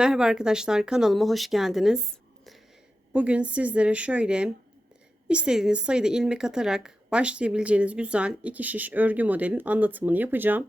Merhaba arkadaşlar kanalıma hoş geldiniz. Bugün sizlere şöyle istediğiniz sayıda ilmek atarak başlayabileceğiniz güzel iki şiş örgü modelin anlatımını yapacağım.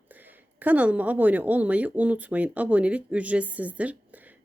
Kanalıma abone olmayı unutmayın. Abonelik ücretsizdir.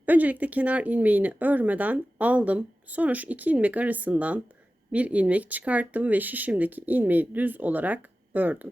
Öncelikle kenar ilmeğini örmeden aldım. Sonra şu iki ilmek arasından bir ilmek çıkarttım ve şişimdeki ilmeği düz olarak ördüm.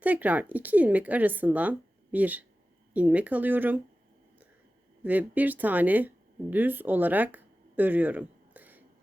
Tekrar iki ilmek arasından bir ilmek alıyorum ve bir tane düz olarak örüyorum.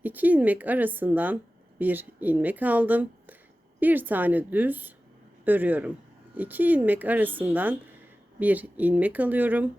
2 ilmek arasından bir ilmek aldım. Bir tane düz örüyorum. 2 ilmek arasından bir ilmek alıyorum.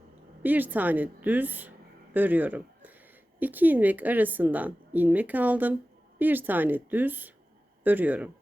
Bir tane düz örüyorum. 2 ilmek arasından ilmek aldım. Bir tane düz örüyorum.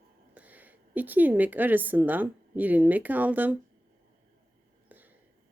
2 ilmek arasından bir ilmek aldım.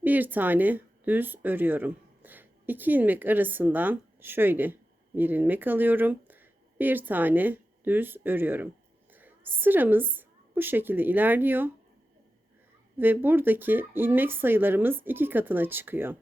Bir tane düz örüyorum. 2 ilmek arasından şöyle bir ilmek alıyorum. Bir tane düz örüyorum. Sıramız bu şekilde ilerliyor. Ve buradaki ilmek sayılarımız iki katına çıkıyor.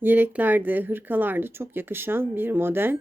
Yeleklerde, hırkalarda çok yakışan bir model.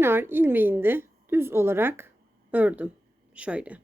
Kenar ilmeğinde düz olarak ördüm. Şöyle.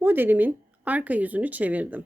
Modelimin arka yüzünü çevirdim.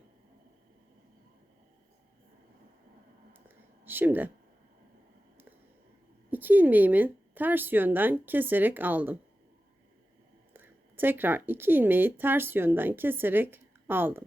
Şimdi iki ilmeğimi ters yönden keserek aldım. Tekrar iki ilmeği ters yönden keserek aldım.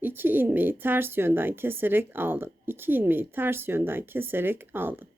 2 ilmeği ters yönden keserek aldım. 2 ilmeği ters yönden keserek aldım.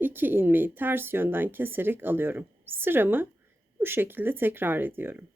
2 ilmeği ters yönden keserek alıyorum. Sıramı bu şekilde tekrar ediyorum.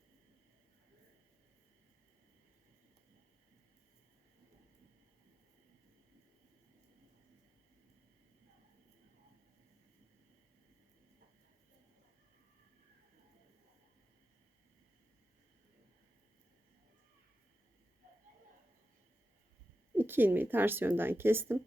İki ilmeği ters yönden kestim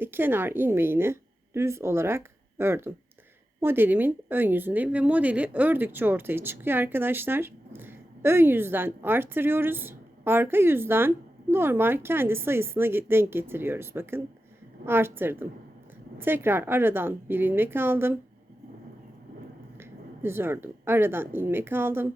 ve kenar ilmeğini düz olarak ördüm. Modelimin ön yüzündeyim ve modeli ördükçe ortaya çıkıyor arkadaşlar. Ön yüzden arttırıyoruz. Arka yüzden normal kendi sayısına denk getiriyoruz. Bakın arttırdım. Tekrar aradan bir ilmek aldım. Düz ördüm. Aradan ilmek aldım.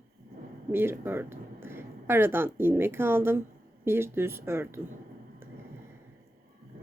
Bir ördüm. Aradan ilmek aldım. Bir düz ördüm.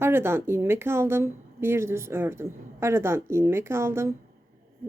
Aradan ilmek aldım bir düz ördüm. Aradan ilmek aldım.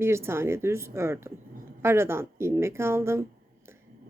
Bir tane düz ördüm. Aradan ilmek aldım.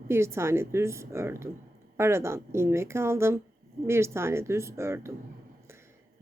Bir tane düz ördüm. Aradan ilmek aldım. Bir tane düz ördüm.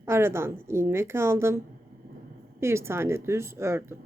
Aradan ilmek aldım. Bir tane düz ördüm.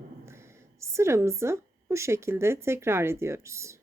Sıramızı bu şekilde tekrar ediyoruz.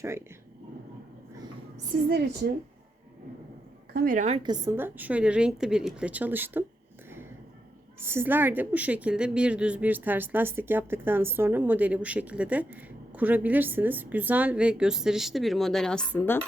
Şöyle. Sizler için kamera arkasında şöyle renkli bir iple çalıştım. Sizler de bu şekilde bir düz bir ters lastik yaptıktan sonra modeli bu şekilde de kurabilirsiniz. Güzel ve gösterişli bir model aslında.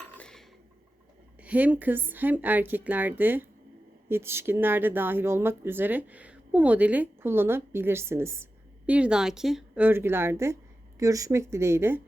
Hem kız hem erkeklerde yetişkinlerde dahil olmak üzere bu modeli kullanabilirsiniz. Bir dahaki örgülerde görüşmek dileğiyle.